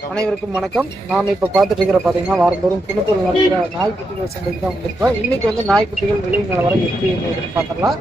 அனைவருக்கும் வணக்கம். நாம் இப்போ பார்த்துட்டு இருக்கிற பார்த்தீங்கன்னா வாரந்தோறும் குணத்தூர் நடக்கிற நாய்க்குட்டிகள் சந்தைக்கு தான் வந்திருக்கோம். இன்னைக்கு வந்து நாய்க்குட்டிகள் விலை நிலவரம் எப்படி என்னதுன்னு பார்த்துடலாம்.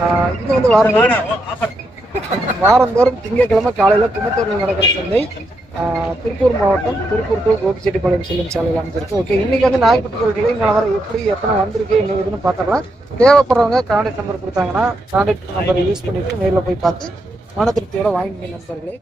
ஆஹ் இது வந்து வாரந்தோறும் வாரந்தோறும் திங்கட்கிழமை காலையில் குணத்தூரில் நடக்கிற சந்தை. ஆஹ் திருப்பூர் மாவட்டம் திருப்பூர் டு கோபிச்செட்டிப்பாளையம் செல்லும் சாலையில் அமைஞ்சிருக்கு. ஓகே இன்னைக்கு வந்து நாய்க்குட்டிகள் விலை நிலவரம் எப்படி எத்தனை வந்திருக்கு என்ன இதுன்னு பார்த்துடலாம். தேவைப்படுறவங்க கான்டாக்ட் நம்பர் கொடுத்தாங்கன்னா கான்டாக்ட் நம்பரை யூஸ் பண்ணிட்டு நேரில் போய் பார்த்து மன திருப்தியோட வாங்கிங்க நண்பர்களே.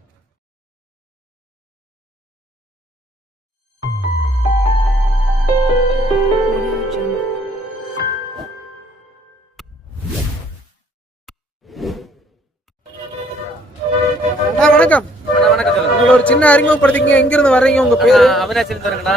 உங்களை அறிமுகப்படுத்திங்க எங்கிருந்து வர்றீங்க உங்க பேரு? அவினாஷ் இருந்துருங்கண்ணா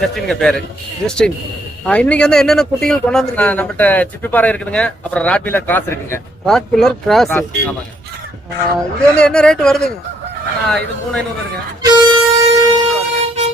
ஜஸ்டின்ங்க பேரு. ஜஸ்டின். இன்னைக்கு வந்து என்னென்ன குட்டிகள் கொண்டாந்துருக்கீங்க? நம்மகிட்ட சிப்பி பாறை இருக்குதுங்க அப்புறம் ராட்வீலர் கிராஸ் இருக்குங்க. Rottweiler cross. ஆமாங்க. இது வந்து என்ன ரேட் வருதுங்க? இது மூணு ஐநூறு வருங்க.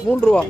மூன்று ரூபா.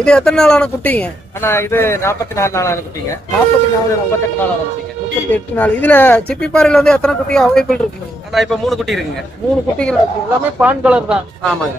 இது எத்தனை நாளான குட்டிங்க? அண்ணா இது நாற்பத்தி நாலு நாள் குட்டிங்க. நாற்பத்தி நாலு முப்பத்தெட்டு நாள் குட்டிங்க. முப்பத்தி எட்டு நாள். இதுல சிப்பிப்பாறையில வந்து எத்தனை குட்டிகள் அவைபிள் இருக்குங்க? அண்ணா இப்ப மூணு குட்டி இருக்குங்க. மூணு குட்டிகள் இருக்கு. எல்லாமே பான் கலர் தான். ஆமாங்க.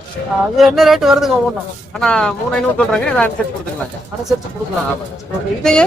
இது என்ன ரேட் வருதுங்க ஒவ்வொன்றும்? அண்ணா மூணு ஐநூறு சொல்றாங்க இதை அனுசரிச்சு கொடுத்துக்கலாங்க. அனுசரிச்சு கொடுக்கலாம். ஓகே இதையே?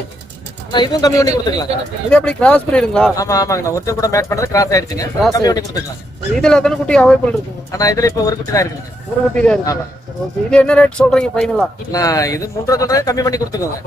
இதுவும் கம்மி பண்ணி கொடுத்துக்கலாங்க. இது எப்படி கிராஸ் பிரீடுங்களா ஆமா ஆமாங்கண்ணா. ஒருத்தர் கூட மேட் பண்ணது கிராஸ் ஆயிடுச்சுங்க. கம்மி பண்ணி கொடுத்துக்கலாங்க. இதுல எத்தனை குட்டி அவைபிள் இருக்குங்க? அண்ணா இதுல இப்ப ஒரு குட்டி தான் இருக்குங்க. ஒரு குட்டி தான் இருக்கு. இது என்ன ரேட் சொல்றீங்க ஃபைனலா நான் இது மூன்று ரூபா சொல்றாங்க கம்மி பண்ணி கொடுத்துக்கோங்க.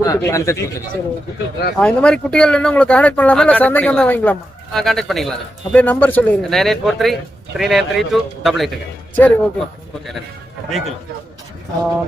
கொடுத்துக்கலாம். அனுசரிச்சு கொடுத்துக்கலாம். இந்த மாதிரி குட்டிகள் என்ன உங்களுக்கு கான்டாக்ட் பண்ணலாமா? இல்ல சந்தைக்கு வந்தா வாங்கிக்கலாமா? கான்டாக்ட் பண்ணிக்கலாங்க அப்படியே நம்பர் சொல்லிடுங்க. Nine eight four three three nine three two double எயிட்டுங்க சரி ஓகே. ஓகே நன்றி.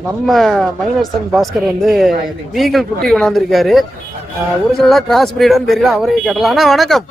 நம்ம மைனர் சன் பாஸ்கர் வந்து வீகல் குட்டி கொண்டாந்துருக்காரு. ஒரிஜினலா கிராஸ் பிரீடான்னு தெரியல அவரே கேட்டலாம். அண்ணா வணக்கம்.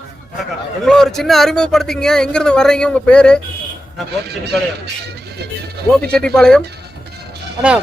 உங்களை ஒரு சின்ன அறிமுகப்படுத்திங்க. எங்கிருந்து வர்றீங்க உங்க பேரு? கோபிச்செட்டிப்பாளையம். அண்ணா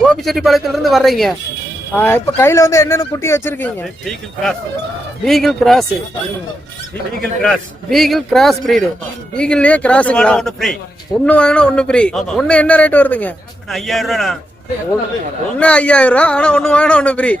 கோபிச்செட்டிப்பாளையத்துல இருந்து வர்றீங்க இப்ப கையில வந்து என்னென்ன குட்டி வச்சிருக்கீங்க? Beagle cross Beagle cross. Beagle cross breed வீகிள்லயே கிராஸுங்களா. ஒண்ணு வாங்கினா ஒண்ணு ஃப்ரீ ஒண்ணு என்ன ரேட் வருதுங்க? ஐயாயிரம் ரூபாண்ணா. ஒண்ணு ஐயாயிரம் ரூபா ஆனா ஒண்ணு வாங்கினா ஒண்ணு ஃப்ரீ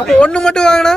அப்ப ஒண்ணு மட்டும் வாங்கினா.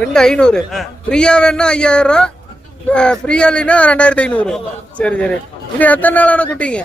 ரெண்டு ஐநூறு. ஃப்ரீயா வேணா ஐயாயிரம் ரூபா ஃப்ரீயா இல்லைன்னா ரெண்டாயிரத்தி ஐநூறு. சரி சரி. இது எத்தனை நாளான குட்டிங்க?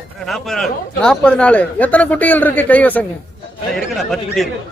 நாற்பது நாள். எத்தனை குட்டிகள் இருக்கு கைவசங்க.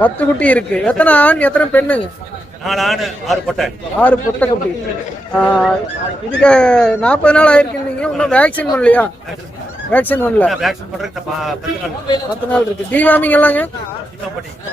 பத்து குட்டி இருக்கு. எத்தனை ஆண் எத்தனை பெண்ணுங்க? ஆறு பொட்டை. ஆறு பொட்டை இதுக்கு நாற்பது நாள் ஆயிருக்கு இன்னும் வேக்சின் பண்ணலையா? வேக்சின் பண்ணல. நான் vaccine பண்றதுக்கு நான் ப- பத்து நாள். பத்து நாள் இருக்கு. டிவாமிங் எல்லாங்க.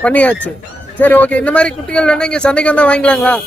பண்ணியாச்சு. சரி ஓகே இந்த மாதிரி குட்டிகள் வேணா இங்க சந்தைக்கு வந்தா வாங்கிக்கலாங்களா?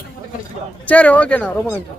சரி ஓகேண்ணா ரொம்ப நன்றி.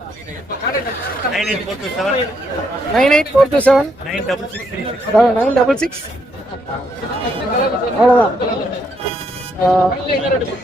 Nine eight four two seven. Nine double six அவ்வளோதான்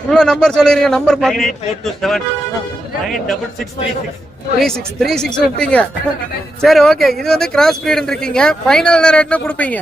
உள்ள நம்பர் சொல்லிடுங்க number. Three six three six. விட்டீங்க. சரி ஓகே இது வந்து கிராஸ் பிரீடுன்னு இருக்கீங்க ஃபைனல் ரேட்னா கொடுப்பீங்க?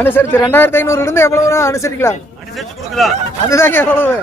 அனுசரிச்சு. ரெண்டாயிரத்தி ஐநூறுல இருந்து எவ்வளவு அனுசரிக்கலாம். அதுதாங்க எவ்வளவு?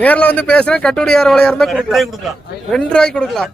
நேர்ல வந்து பேசுறேன் கட்டுப்படி யார் விலையா இருந்தா கொடுக்கலாம். ரெண்டு ரூபாய்க்கு கொடுக்கலாம்.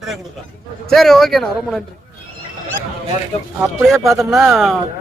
சரி ஓகேண்ணா ரொம்ப நன்றி. அப்படியே பார்த்தோம்னா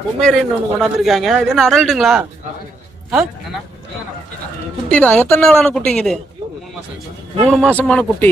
குமேரின்னு ஒன்று கொண்டாந்துருக்காங்க. இது என்ன அடல்ட்டுங்களா குட்டி தான் எத்தனை நாளான குட்டிங்க இது? மூணு மாசமான குட்டி.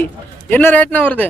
என்ன ரேட்னா வருது?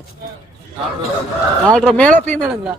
நாலு ரூபா மேலே ஃபீமேலுங்களா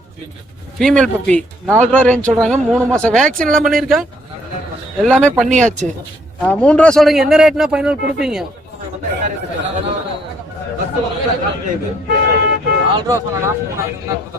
ஃபீமேல் பப்பி நாலு ரூபா ரேஞ்ச் சொல்றாங்க. மூணு மாசம் வேக்சின் எல்லாம் பண்ணியிருக்கேன் எல்லாமே பண்ணியாச்சு. ஆ, மூணு ரூபா சொல்றீங்க. என்ன ரேட்னா ஃபைனல் கொடுப்பீங்க?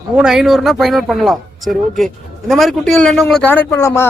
மூணு ஐநூறுனா ஃபைனல் பண்ணலாம். சரி ஓகே இந்த மாதிரி குட்டிகள் என்ன உங்களை கான்டாக்ட் பண்ணலாமா?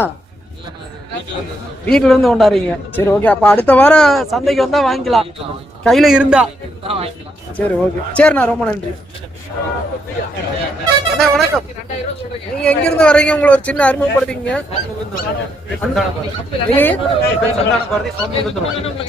வீட்ல இருந்து கொண்டாடுறீங்க. சரி ஓகே அப்ப அடுத்த வாரம் சந்தைக்கு வந்தா வாங்கிக்கலாம். கையில இருந்தா. சரி ஓகே சரிண்ணா ரொம்ப நன்றி. அண்ணா வணக்கம். நீங்க எங்க இருந்து வர்றீங்க? உங்களை ஒரு சின்ன அறிமுகப்படுத்திங்க?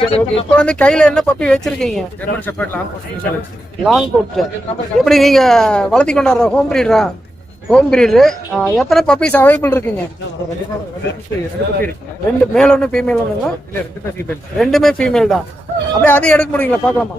சரி ஓகே இப்போ வந்து கையில என்ன பப்பி வச்சிருக்கீங்க? லாங் கோட் எப்படி நீங்க வளர்த்தி கொண்டாடுற? ஹோம் பிரீடரா ஹோம் பிரீடரு எத்தனை பப்பீஸ் அவைபிள் இருக்குங்க? ரெண்டு மேல் ஒன்று ஃபீமேல் ஒன்றுங்களா ரெண்டுமே ஃபீமேல் தான். அப்படியே அதையும் எடுக்க முடியுங்களா? பார்க்கலாமா?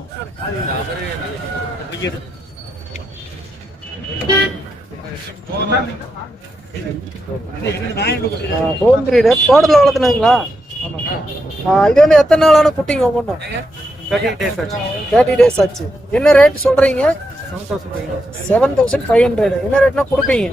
ஹோம் பிரீடர் தோட்டத்தில் வளர்த்துனாங்களா இது வந்து எத்தனை நாளான குட்டிங்க ஒவ்வொன்றும்? தேர்ட்டி டேஸ் ஆச்சு. என்ன ரேட் சொல்றீங்க? செவன் தௌசண்ட் ஃபைவ் ஹண்ட்ரட் என்ன ரேட்னா கொடுப்பீங்க?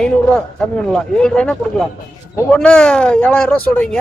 ஐநூறுரூவா கம்மி பண்ணலாம். ஏழு ரூபாய்னா கொடுக்கலாம். ஒவ்வொன்றும் ஏழாயிரம் ரூபா சொல்கிறீங்க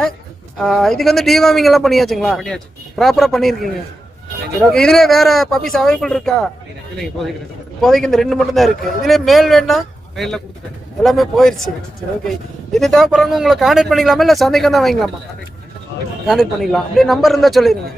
இதுக்கு வந்து டிவாமிங் எல்லாம் பண்ணியாச்சுங்களா? ப்ராப்பராக பண்ணியிருக்கீங்க. ஓகே இதுலேயே வேற பப்பீஸ் அவைலபிள் இருக்கா? இப்போதைக்கு இந்த ரெண்டு மட்டும் தான் இருக்கு. இதுலேயே மேல் வேணா எல்லாமே போயிடுச்சு ஓகே இது தேவைப்படுறவங்க உங்களை கான்டாக்ட் பண்ணிக்கலாமா? இல்லை சந்தைக்கு தான் வாங்கிக்கலாமா? கான்டாக்ட் பண்ணிக்கலாம். அப்படியே நம்பர் இருந்தால் சொல்லிடுங்க.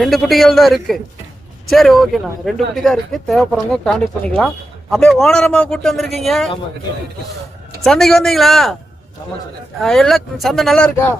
ரெண்டு குட்டிகள் தான் இருக்கு. சரி ஓகேண்ணா ரெண்டு குட்டி தான் இருக்கு. தேவைப்படுறவங்க கான்டெக்ட் பண்ணிக்கலாம். அப்படியே ஓனரமாக கூப்பிட்டு வந்திருக்கீங்க. சந்தைக்கு வந்தீங்களா? எல்லாம் சந்தை நல்லா இருக்கா?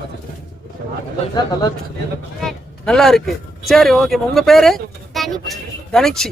நல்லா இருக்கு. சரி ஓகே உங்க பேரு? தனிச்சி.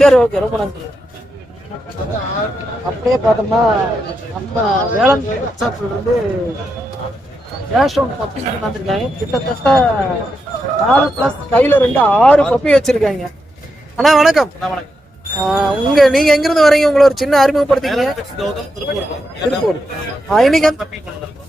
சரி ஓகே ரொம்ப நன்றி. அப்படியே பார்த்தோம்னா நம்ம வேளாண் வந்து கேஷ் ஒன் பப்பி வந்திருக்காங்க. கிட்டத்தட்ட நாலு ப்ளஸ் கையில ரெண்டு ஆறு பப்பி வச்சிருக்காங்க. அண்ணா வணக்கம். உங்க நீங்க எங்கிருந்து வரீங்க? உங்களை ஒரு சின்ன அறிமுகப்படுத்திக்கீங்க திருப்பூர் இன்னைக்கு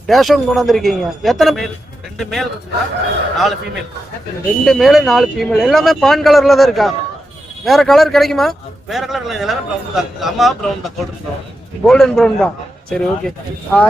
டேஷ் ஒன் கொண்டு வந்திருக்கீங்க. எத்தனை ரெண்டு மேல் நாலு ஃபீமேல் ரெண்டு மேல நாலு ஃபீமேல் எல்லாமே பான் கலர்ல தான் இருக்கா? வேற கலர் கிடைக்குமா? வேற கலர் இல்லை எல்லாமே ப்ரௌன் தான். இது அம்மா ப்ரௌன் தான் கோல்டன் ப்ரௌன் கோல்டன் ப்ரௌன் தான். சரி ஓகே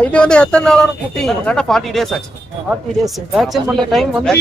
இது வந்து எத்தனை நாளான குட்டி? கரெக்டாக ஃபார்ட்டி டேஸ் ஆச்சு. ஃபார்ட்டி டேஸ் வேக்சின் பண்ற டைம் வந்து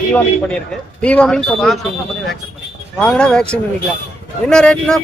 தீவாமிங் பண்ணியிருக்கு. டிவார்மிங் பண்ணிருக்கீங்க. பண்ணி வேக்சின் பண்ணி வாங்கினா வேக்சின் பண்ணிக்கலாம். என்ன ரேட்னா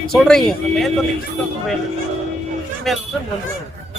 வந்து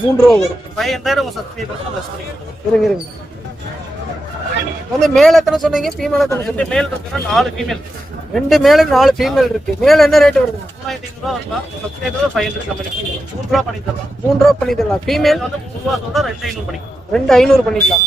மூன்று ரூபா வரும். இருங்க இருங்க. வந்து மேல் எத்தனை சொன்னீங்க? ஃபீமேல் எத்தனை சொன்னீங்க? மேல் நாலு ஃபீமேல் ரெண்டு மேல நாலு ஃபீமேல் இருக்கு. மேல் என்ன ரேட் வருது? மூணு ரூபா பண்ணி தரலாம் மூணு ரூபா பண்ணி தரலாம் ஃபீமேல் ரெண்டு ஐநூறு பண்ணிக்கலாம்.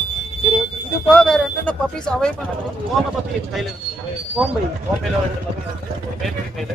இது போக வேற என்னென்ன பப்பீஸ் அவைலபிள் இருக்கு? கோம பத்தி கையில் இருக்கு கோம்பை. கோம்பையில் ரெண்டு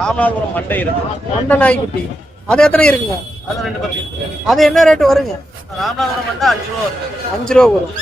ராமநாதபுரம் மண்டை இருக்கு. மண்டை நாய்க்குட்டி. அது எத்தனை இருக்குங்க? அது ரெண்டு இருக்கு அது என்ன ரேட் வருங்க? ராமநாதபுரம் மண்டை அஞ்சு ரூபா அஞ்சு ரூபா வரும்.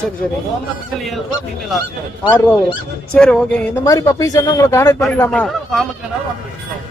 சரி சரி. ஆறு ரூபா வரும். சரி ஓகே இந்த மாதிரி பப்பீஸ் என்ன உங்களை கான்டாக்ட் பண்ணிக்கலாமா.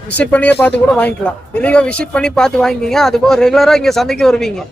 விசிட் பண்ணியே பார்த்து கூட வாங்கிக்கலாம். தெளிவாக விசிட் பண்ணி பார்த்து வாங்கிக்கிங்க. அது போக ரெகுலராக இங்கே சந்தைக்கு வருவீங்க.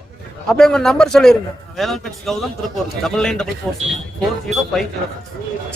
அப்படியே உங்கள் நம்பர் சொல்லிடுங்க Velan pets Gautham Tiruppur. Double nine double four four zero five zero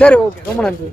சரி ஓகே ரொம்ப நன்றி.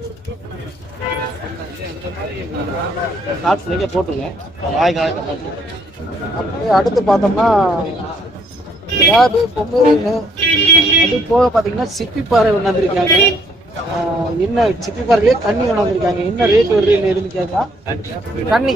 நீங்கள் போட்டுருங்க. வாய் கணக்கு போட்டு அப்படியே அடுத்து பார்த்தோம்னா லேபு பொம்மரின்னு அது போக பார்த்தீங்கன்னா சிப்பி பாறை ஒன்று வந்திருக்காங்க என்ன சிப்பி பாறையிலே கண்ணி வந்திருக்காங்க என்ன ரேட் வருதுன்னு எதுன்னு கேட்டா? கண்ணி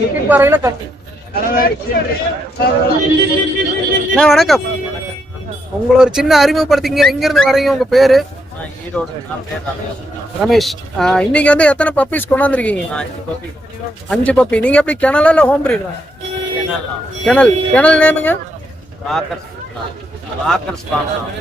சிப்பி பாறையில கண்ணி அண்ணா வணக்கம். உங்களை ஒரு சின்ன அறிமுகப்படுத்திங்க. எங்கிருந்து வரீங்க உங்க பேரு? ரமேஷ். இன்னைக்கு வந்து எத்தனை பப்பீஸ் கொண்டாந்துருக்கீங்க? அஞ்சு பப்பி நீங்க எப்படி கிணலா இல்ல ஹோம் பிரீடா கிணல் கிணல் நேமுங்க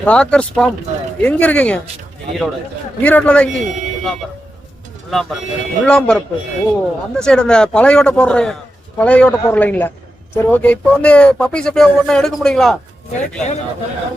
ராக்கர்ஸ் ஃபார்ம் எங்க இருக்கீங்க? ஈரோடு. ஈரோட்ல தான் இருக்கீங்க முள்ளாம்பரப்பு ஓ அந்த சைடு அந்த பழையோட்ட போடுற பழையோட்ட போடுற லைன்ல சரி ஓகே இப்போ வந்து பப்பீஸ் எப்படியோ ஒண்ணு எடுக்க முடியுங்களா?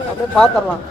அப்படியே பாத்திரலாம்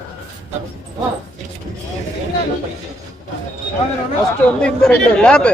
ஃபர்ஸ்ட் வந்து இந்த ரெண்டு லேப்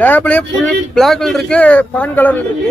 லேப்லயே ஃபுல் பிளாக் இருக்கு பான் கலர் இருக்கு.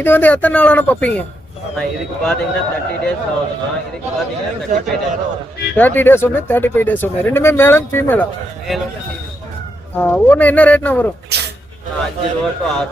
இது வந்து எத்தனை நாளான பப்பிங்க? இதுக்கு தேர்ட்டி டேஸ் இதுக்கு பார்த்தீங்கன்னா thirty five days thirty days ஒன்று தேர்ட்டி ஃபைவ் டேஸ் ஒன்று ரெண்டுமே மேலும் ஃபீமேலா மேலும் ஒன்று என்ன ரேட்னா வரும்? அஞ்சு டு ஆறு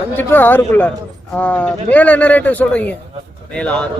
அஞ்சு டு ஆறுக்குள்ள. மேல் என்ன ரேட்டு சொல்றீங்க? மேல் ஆறு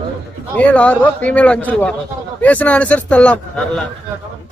ரூபா. ஃபீமேல் அஞ்சு ரூபா. பேசின அனுசரிச்சு தரலாம்.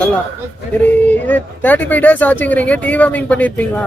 தரலாம். சரி இது தேர்ட்டி ஃபைவ் டேஸ் ஆச்சுங்கிறீங்க டிவார்மிங் பண்ணியிருப்பீங்களா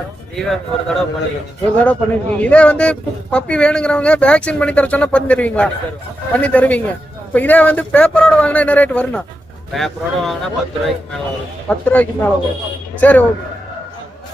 ஒரு தடவை பண்ணிக்கணும் ஒரு தடவை பண்ணிருக்கீங்க. இதே வந்து பப்பி வேணுங்கிறவங்க வேக்சின் பண்ணி தர சொன்னா பண்ணி தருவீங்களா? பண்ணி தருவீங்க. இப்போ இதே வந்து பேப்பரோட வாங்கினா என்ன ரேட் வரும்னா? பேப்பரோட வாங்கினா பத்து ரூபாய்க்கு மேலே வரும். பத்து ரூபாய்க்கு மேல வரும். சரி ஓகே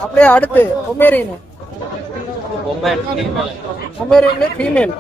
அப்படியே அடுத்து பொம்மேரியன் பொம்மை ஃபீமேல் ஃபீமேல்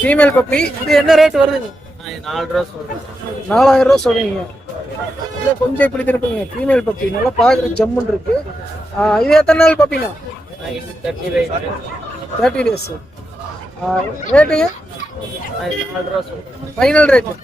ஃபீமேல் பப்பி இது என்ன ரேட் வருதுங்க நாலாயிரம் ரூபா சொல்றீங்க. இல்லை கொஞ்சம் இப்படி திருப்பீங்க ஃபீமேல் பப்பி நல்லா பார்க்குற ஜம்முன்னு இருக்கு. இது எத்தனை நாள் பப்பினா தேர்ட்டி டேஸ் ரேட்டுங்க ஃபைனல் ரேட்டு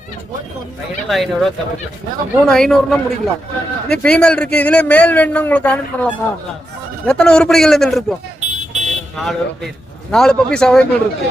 மூணு ஐநூறுனா முடிக்கலாம். இது ஃபீமேல் இருக்கு. இதுல மேல் வேணும்னா உங்களுக்கு அனுப்பி பண்ணலாமா? எத்தனை உருப்படிகள் இதில் இருக்கும்? நாலு நாலு பப்பீஸ் அவைலபிள் இருக்கு.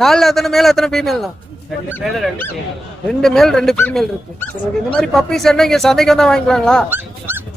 நாலுல எத்தனை மேல் எத்தனை ஃபீமேல் தான் ரெண்டு மேல ரெண்டு ஃபீமேல் ரெண்டு மேல் ரெண்டு ஃபீமேல் இருக்கு. சரி இந்த மாதிரி பப்பீஸ் என்ன இங்கே சந்தைக்கு வந்தால் வாங்கிக்கலாங்களா?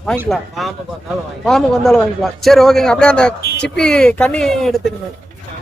வாங்கிக்கலாம். ஃபார்முக்கு வந்தாலும் வாங்கிக்கலாம். சரி ஓகேங்க அப்படியே அந்த சிப்பி கண்ணி எடுத்துக்கங்க.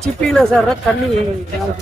சிப்பியில் சார் கண்ணி நாலு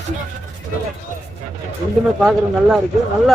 ரெண்டுமே பார்க்குறது நல்லா இருக்கு. நல்ல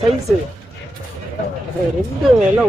சைஸு ரெண்டு எல்லாம்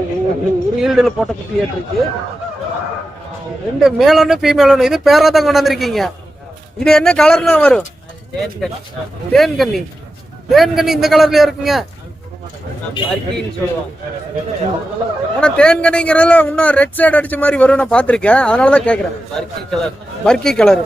ஒரு ஈல்டில் போட்ட குட்டி இருக்கு ரெண்டு மேல் ஒன்று ஃபீமேல் ஒன்று இது பேரா தான் கொண்டாந்துருக்கீங்க. இது என்ன கலர்லாம் வரும்? தேன் தேன் கண்ணி தேன் கண்ணி இந்த கலர்லயே இருக்குங்க. ஆனா தேன் கண்ணிங்கிறதுல இன்னும் ரெட் சைடு அடிச்ச மாதிரி வரும் நான் பார்த்துருக்கேன். அதனாலதான் தான் கேட்குறேன் பர்கி கலர் பர்க்கி கலர்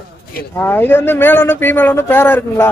இது வந்து மேல் ஒன்று ஃபீமேல் ஒன்று பேரா இருக்குங்களா?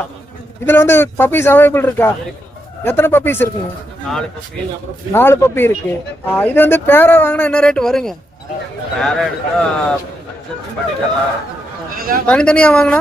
இதுல வந்து பப்பீஸ் அவைலபிள் இருக்கா? எத்தனை பப்பீஸ் இருக்குங்க? நாலு பப்பி இருக்கு. ஆ, இது வந்து பேரா வாங்கினா என்ன ரேட் வருங்க? வேற எடுத்தா adjust பண்ணிக்கலாம். தனித்தனியா வாங்கினா?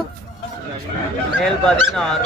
மேல் பார்த்தீங்கன்னா ஆறு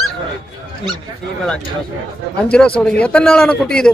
ஃபீமேல் அஞ்சு ரூபா அஞ்சு ரூபா சொல்றீங்க. எத்தனை நாளான குட்டி இது?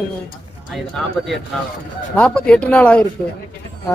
நாற்பத்தி எட்டு நாள். நாற்பத்தி எட்டு நாள் ஆயிருக்கு. ஆ,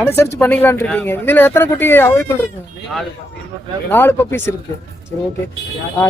அனுசரிச்சு பண்ணிக்கலாம்னு இருக்கீங்க. இதுல எத்தனை குட்டி அவைலபிள் இருக்குங்க நாலு பப்பி நாலு பப்பீஸ் இருக்கு. சரி ஓகே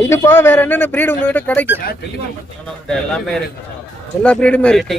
இது போக வேற என்னென்ன பிரீடு உங்ககிட்ட கிடைக்கும்? எல்லாமே இருக்கு. எல்லா பிரீடுமே இருக்கு.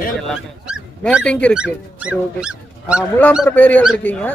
மேட்டிங்க்கு இருக்கு. சரி ஓகே முள்ளாம்பரம் ஏரியாவில் இருக்கீங்க.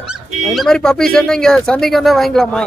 இந்த மாதிரி பப்பீஸ் வந்து இங்கே சந்தைக்கு வந்தால் வாங்கிக்கலாமா?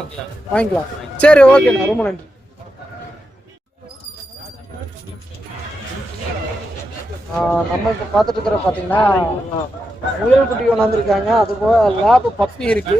வாங்கிக்கலாம். சரி ஓகேண்ணா ரொம்ப நன்றி. நம்ம இப்போ பார்த்துட்டு இருக்கிற பார்த்தீங்கன்னா முயல் குட்டி கொண்டாந்துருக்காங்க. அது போக லேப் பப்பி இருக்கு.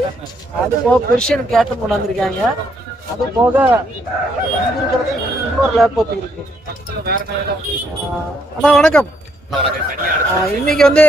அது போக பெர்ஷியன் கேட்டும் கொண்டாந்துருக்காங்க. அது போக இங்கே இருக்கிறது இன்னொரு லேப் பப்பி இருக்கு. அண்ணா வணக்கம். இன்னைக்கு வந்து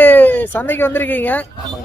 சந்தைக்கு வந்திருக்கீங்க.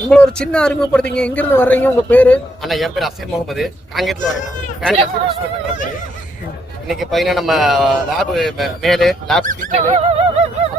உங்களை ஒரு சின்ன அறிமுகப்படுத்திங்க. எங்க இருந்து வர்றீங்க? உங்க பேரு? அண்ணா என் பேர் அசீர் முகமது. காங்கேயத்தில் வரேன். இன்னைக்கு பார்த்தீங்கன்னா நம்ம லேபு மேலு லேப்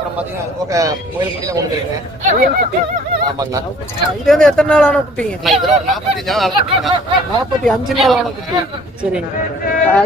அப்புறம் பார்த்தீங்கன்னா போக முயல் குட்டிலாம் கொண்டு வந்துருக்கேன் முயல் குட்டி? ஆமாங்கண்ணா ஆ, இது வந்து எத்தனை நாள் ஆன குட்டிங்க இதெல்லாம் ஒரு நாற்பத்தஞ்சு நாள் ஆகுதுங்கண்ணா நாற்பத்தி அஞ்சு நாள் ஆன குட்டி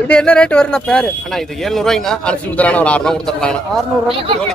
இது என்ன ரேட் வருண்ணா பேரு? அண்ணா இது ஏழ்நூறுவாய்ங்கண்ணா அனுப்பிச்சு கொடுத்துறாங்க ஒரு ஆறுநூறு ஜோடி ஜோடி.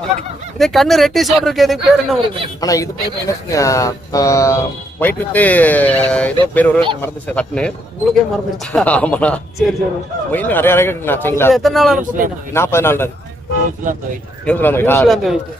இது கண்ணு ரெட்டி சோடு இருக்கு இதுக்கு பேர் என்ன வருங்க அண்ணா இது போய் ஒயிட் வித்து ஏதோ பேர் ஒரு மறந்துச்சு கட்டுன்னு உங்களுக்கே மறந்துருச்சு? ஆமாண்ணா. சரி சரி. முயல் நிறைய இருக்குண்ணா சரிங்களா எத்தனை நாள் நாற்பது நாள் நியூசிலாந்து வெயிட்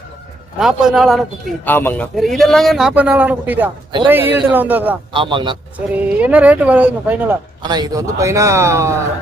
நாற்பது நாள் ஆன குட்டி. ஆமாங்கண்ணா. சரி இதெல்லாங்க நாற்பது நாள் ஆன குட்டி தான் ஒரே ஈல்டுல வந்ததுதான். ஆமாங்கண்ணா. சரி என்ன ரேட்டு வருதுங்க ஃபைனலா? ஆனா இது வந்து பார்த்தீங்கன்னா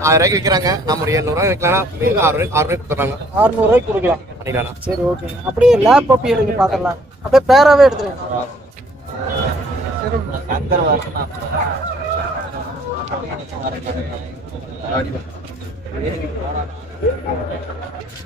ஆயிரம் ரூபாய்க்கு விற்கிறாங்க நம்ம ஒரு எழுநூறுவா விற்கலாம் ஆறு ஆறு ரூபாய்க்கு கொடுத்துறாங்க அறுநூறு ரூபாய்க்கு கொடுக்கலாம். பண்ணிக்கலாம் சரி ஓகே அப்படியே லேப் பப்பி எடுங்க பார்த்துடலாம். அப்படியே பேராவே எடுத்துருங்க.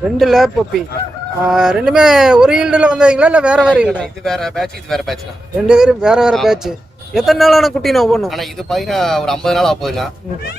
ரெண்டு லேப் பப்பி ரெண்டுமே ஒரு ஈல்டுல வந்தீங்களா இல்ல வேற வேற ஈல்டா இது வேற பேட்ச் இது வேற பேட்ச் தான். ரெண்டு பேரும் வேற வேற பேட்ச் எத்தனை நாளான குட்டினா ஒவ்வொன்றும்? ஆனா இது பார்த்தீங்கன்னா ஒரு ஐம்பது நாள் ஆகுதுங்க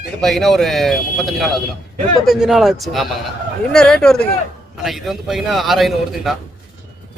இது பார்த்தீங்கன்னா ஒரு முப்பத்தஞ்சு நாள் ஆகுதுண்ணா. முப்பத்தஞ்சு நாள் ஆச்சு. ஆமாங்கண்ணா. என்ன ரேட் வருதுங்க ஆனா இது வந்து பார்த்தீங்கன்னா ஆறு ஐநூறு வருதுங்கண்ணா.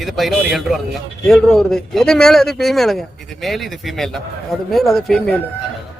இது பார்த்தீங்கன்னா ஒரு ஏழு ரூபா வருதுங்க ஏழு ரூபா வருது. எது மேல எது ஃபீமேலுங்க இது மேல் இது ஃபீமேல் தான் அது மேல் அது ஃபீமேல்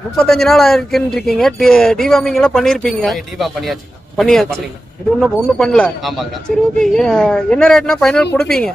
முப்பத்தஞ்சு நாள் ஆயிருக்குன்னு இருக்கீங்க டிவார்மிங் எல்லாம் பண்ணியிருப்பீங்க டீபா பண்ணியாச்சு பண்ணியாச்சு. இது ஒன்றும் ஒன்றும் பண்ணல. சரி ஓகே என்ன ரேட்னா ஃபைனல் கொடுப்பீங்க?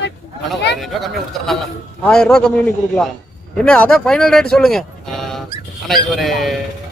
ஆயிரம் ரூபா கம்மி பண்ணி கொடுக்கலாம். என்ன அதான் ஃபைனல் ரேட் சொல்லுங்க. இது ஒரு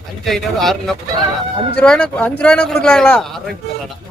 அஞ்சு ஐநூறு ஆறு அஞ்சு ரூபாய்னா அஞ்சு ரூபாய்னா கொடுக்கலாங்களா?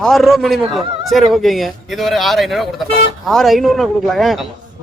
ஆறு ரூபா மினிமம் சரி ஓகேங்க இது ஒரு ஆறு ஐநூறுவா கொடுத்துடலாம் ஆறு ஐநூறுனா கொடுக்கலாம் ஏன்?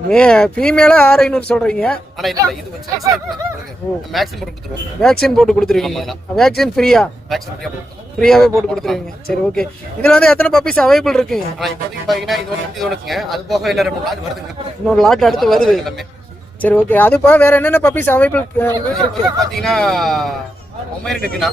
மே ஃபீமேலா ஆறு ஐநூறு சொல்றீங்க? வேக்சின் போட்டு கொடுத்துருவீங்க வேக்சின் ஃப்ரீயா ஃப்ரீயாவே போட்டு கொடுத்துருவீங்க. சரி ஓகே இதுல வந்து எத்தனை பப்பீஸ் அவைலபிள் இருக்குங்க? இன்னொரு லாட் அடுத்து வருது. சரி ஓகே அது போக வேற என்னென்ன பப்பீஸ் அவைலபிள் இருக்கு? பாத்தீங்கன்னா ஒமைரின் இருக்குண்ணா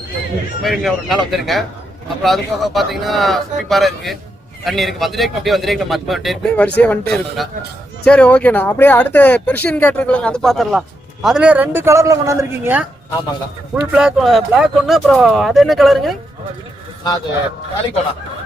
ஒமைரின் ஒரு நாள் வந்துருங்க. அப்புறம் அது போக பாத்தீங்கன்னா சுப்பிப்பாறை இருக்கு. தண்ணி இருக்கு. வந்துட்டே அப்படியே வந்துட்டே மாத்தி வரிசையா வந்துட்டே இருக்கு. சரி ஓகேண்ணா அப்படியே அடுத்து பெர்ஷியன் கேட் இருக்குல்லங்க அது பாத்திரலாம் அதுலயே ரெண்டு கலர்ல கொண்டாந்துருக்கீங்க. ஆமாங்களா ஃபுல் பிளாக் பிளாக் ஒன்று அப்புறம் அது என்ன கலருங்க அது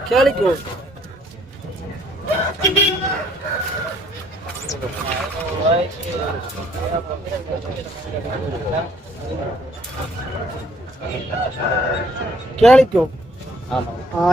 கேலிக்கோ ஆமா ஆ,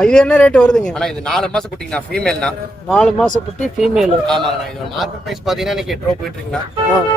இது என்ன ரேட் வருதுங்க? ஆனா இது நாலு மாசம் குட்டிங்கண்ணா ஃபீமேல் தான் நாலு மாசம் குட்டி ஃபீமேல் ஆமாங்கண்ணா இது மார்க்கெட் பிரைஸ் பாத்தீங்கன்னா இன்னைக்கு எட்டு ரூபா போயிட்டு இருக்குண்ணா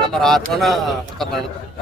நம்ம ஆறு ரூபா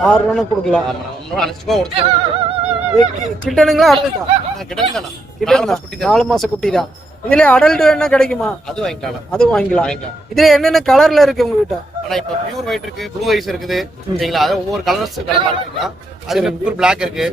ஆறு ரூபா கொடுக்கலாம். ஆமாண்ணா இன்னும் அஞ்சு ரூபா கொடுத்துருவோம் இது கி- கிட்டனுங்களா அடுத்துக்கா கிட்ட இருந்தாண்ணா கிட்ட இருந்தா நாலு மாசம் குட்டி தான் இதுல அடல்ட் வேணா கிடைக்குமா? அது வாங்கிக்கலாம் அதுவும் வாங்கிக்கலாம். இதுல என்னென்ன கலர்ல இருக்கு உங்ககிட்ட? ஆனா இப்ப பியூர் ஒயிட் இருக்கு ப்ளூ ஐஸ் இருக்குது. சரிங்களா? அது ஒவ்வொரு கலர்ஸ் கலமா இருக்குங்களா அது பியூர் பிளாக் இருக்கு.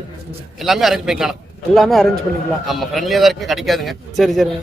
எல்லாமே அரேஞ்ச் பண்ணிக்கலாம் எல்லாமே அரேஞ்ச் பண்ணிக்கலாம். ஆமா ஃப்ரெண்ட்லியா தான் இருக்கு கிடைக்காதுங்க. சரி சரி.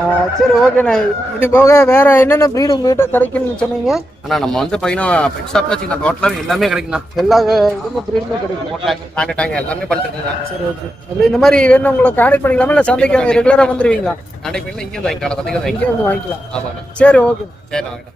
ஆ, சரி ஓகேண்ணா இது போக வேற என்னென்ன ப்ரீடு உங்ககிட்ட கிடைக்கும்னு சொன்னீங்க? ஆனா நம்ம வந்து பாத்தீங்கன்னா பெட் ஷாப் வச்சுக்கலாம் டோட்டலாவே எல்லாமே கிடைக்குண்ணா எல்லா இதுவும் ப்ரீடுமே கிடைக்கும். டேங்க் டேங்க் எல்லாமே பண்ணிருக்குங்க சரி ஓகே அப்படி இந்த மாதிரி வேணும் உங்களை கான்டாக்ட் பண்ணிக்கலாமா? இல்லை சந்தைக்கு ரெகுலராக வந்துருவீங்களா? கண்டிப்பா இங்கே வந்து வாங்கிக்கலாம் இங்கே வந்து வாங்கிக்கலாம். ஆமாங்க சரி ஓகே சரி வாங்கண்ணா.